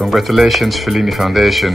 congratulations, Fellini Foundation.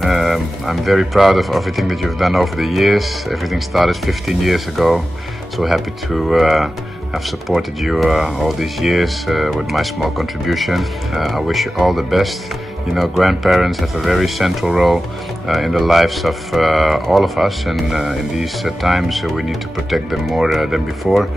Um, I'm very proud of everything that you've done over the years. Everything started 15 years ago. So happy to uh, have supported you uh, all these years uh, with my small contribution. Uh, I wish you all the best. You know, grandparents have a very central role uh, in the lives of uh, all of us, and uh, in these uh, times uh, we need to protect them more uh, than before,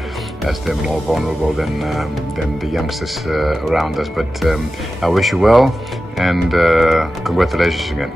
as they're more vulnerable than um, than the youngsters around us. But um, I wish you well, and congratulations again.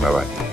Bye bye.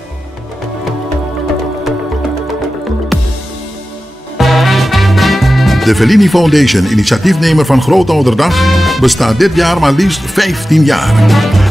De Fellini Foundation, initiatiefnemer van Grootouderdag, bestaat dit jaar maar liefst 15 jaar.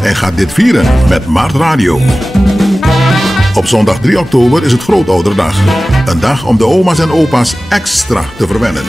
En gaat dit vieren met Maart Radio. Op zondag 3 oktober is het Grootouderdag. Een dag om de oma's en opa's extra te verwennen.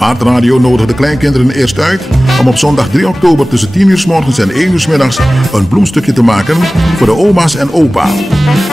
Maart Radio nodigt de kleinkinderen eerst uit om op zondag 3 oktober tussen 10 uur s morgens en 1 uur s middags een bloemstukje te maken voor de oma's en opa.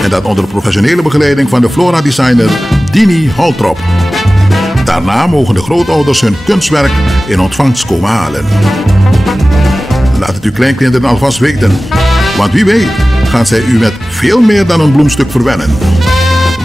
En dat onder professionele begeleiding van de flora designer Dini Holtrop. Daarna mogen de grootouders hun kunstwerk in ontvangst komen halen. Laat het uw kleinkinderen alvast weten. Want wie weet gaan zij u met veel meer dan een bloemstuk verwennen.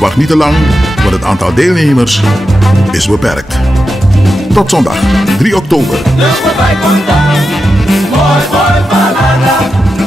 Wacht niet te lang, want het aantal deelnemers is beperkt. Tot zondag, 3 oktober.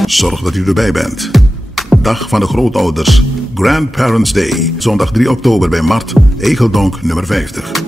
Zorg dat u erbij bent. Dag van de grootouders. Grandparents Day. Zondag 3 oktober bij Mart, Egeldonk nummer 50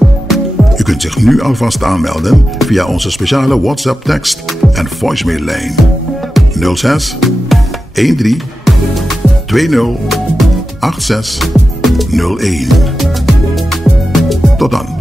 kunt zich nu alvast aanmelden via onze speciale WhatsApp tekst en voicemail lijn 06 13 20 86 01. Tot dan.